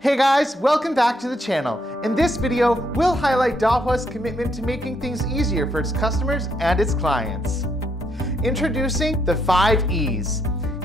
Hey guys, welcome back to the channel. In this video, we'll highlight Dahua's commitment to making things easier for its customers and its clients. Introducing the 5 E's.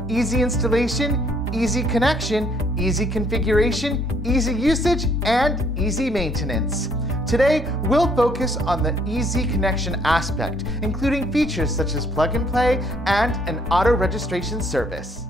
Easy installation, easy connection, easy configuration, easy usage, and easy maintenance. Today, we'll focus on the easy connection aspect, including features such as plug and play and an auto registration service.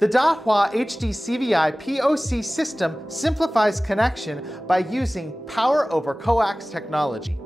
The Dahua HD CVI POC system simplifies connection by using power over coax technology.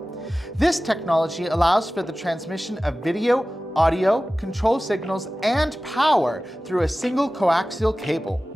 This technology allows for the transmission of video, audio, control signals, and power through a single coaxial cable.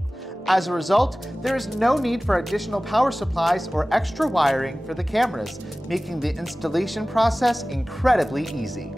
As a result, there is no need for additional power supplies or extra wiring for the cameras, making the installation process incredibly easy.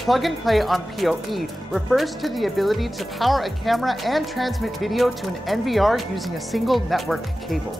Plug and play on PoE refers to the ability to power a camera and transmit video to an NVR using a single network cable.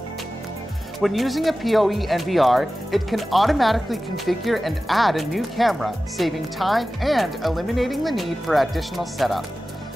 When using a PoE NVR, it can automatically configure and add a new camera, saving time and eliminating the need for additional setup.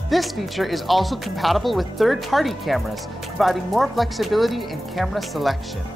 This feature is also compatible with third-party cameras, providing more flexibility in camera selection.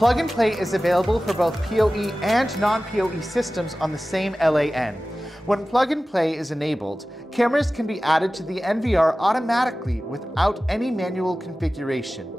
Plug and Play is available for both PoE and non-PoE systems on the same LAN. When Plug and Play is enabled, cameras can be added to the NVR automatically without any manual configuration.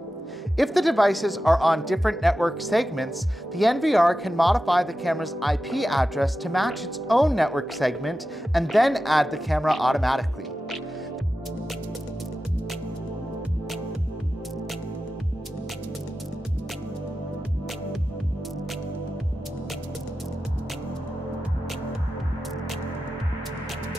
If the devices are on different network segments, the NVR can modify the camera's IP address to match its own network segment and then add the camera automatically.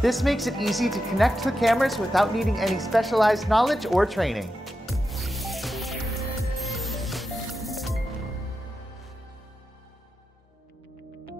This makes it easy to connect the cameras without needing any specialized knowledge or training.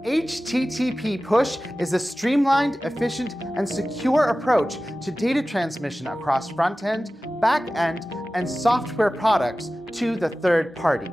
HTTP Push is a streamlined, efficient, and secure approach to data transmission across front-end, back-end, and software products to the third party.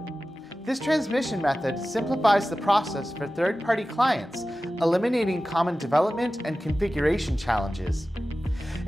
This transmission method simplifies the process for third-party clients, eliminating common development and configuration challenges.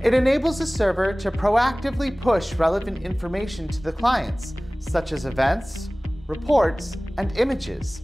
It enables the server to proactively push relevant information to the clients, such as events, reports, and images.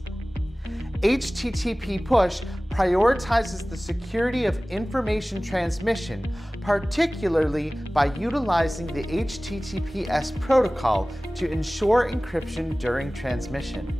HTTP Push prioritizes the security of information transmission, particularly by utilizing the HTTPS protocol to ensure encryption during transmission.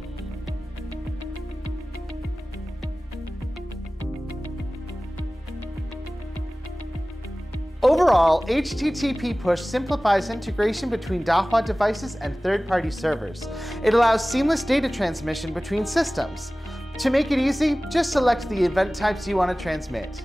Overall, HTTP Push simplifies integration between Dahua devices and third-party servers. It allows seamless data transmission between systems. To make it easy, just select the event types you want to transmit.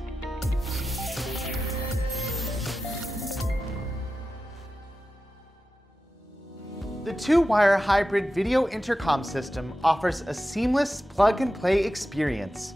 The two-wire hybrid video intercom system offers a seamless plug-and-play experience.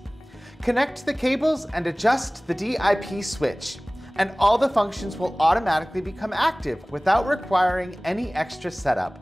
Connect the cables and adjust the DIP switch, and all the functions will automatically become active without requiring any extra setup.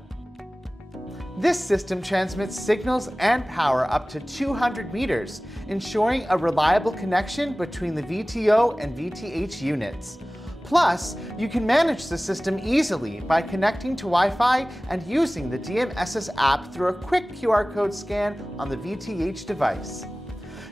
This system transmits signals and power up to 200 meters, ensuring a reliable connection between the VTO and VTH units. Plus, you can manage the system easily by connecting to Wi-Fi and using the DMSS app through a quick QR code scan on the VTH device.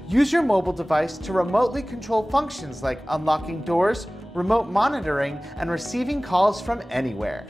Use your mobile device to remotely control functions like unlocking doors, remote monitoring, and receiving calls from anywhere.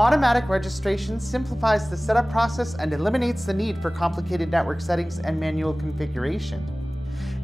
Automatic registration simplifies the setup process and eliminates the need for complicated network settings and manual configuration.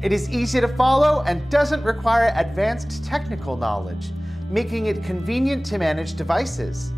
It is easy to follow and doesn't require advanced technical knowledge, making it convenient to manage devices.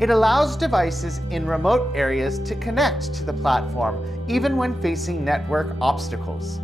It allows devices in remote areas to connect to the platform, even when facing network obstacles.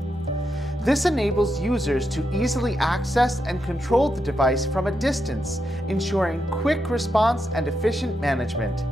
This enables users to easily access and control the device from a distance, ensuring quick response and efficient management.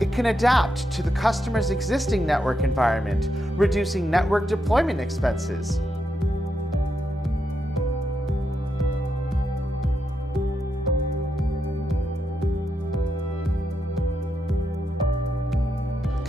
It can adapt to the customer's existing network environment, reducing network deployment expenses.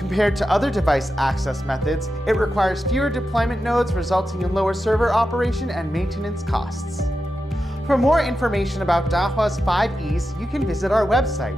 Compared to other device access methods, it requires fewer deployment nodes resulting in lower server operation and maintenance costs. For more information about Dahua's 5Es, you can visit our website.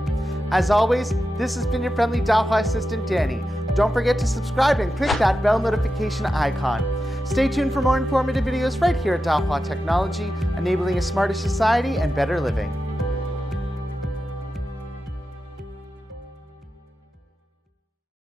As always, this has been your friendly Dahua assistant, Danny. Don't forget to subscribe and click that bell notification icon. Stay tuned for more informative videos right here at Dahua Technology, enabling a smarter society and better living.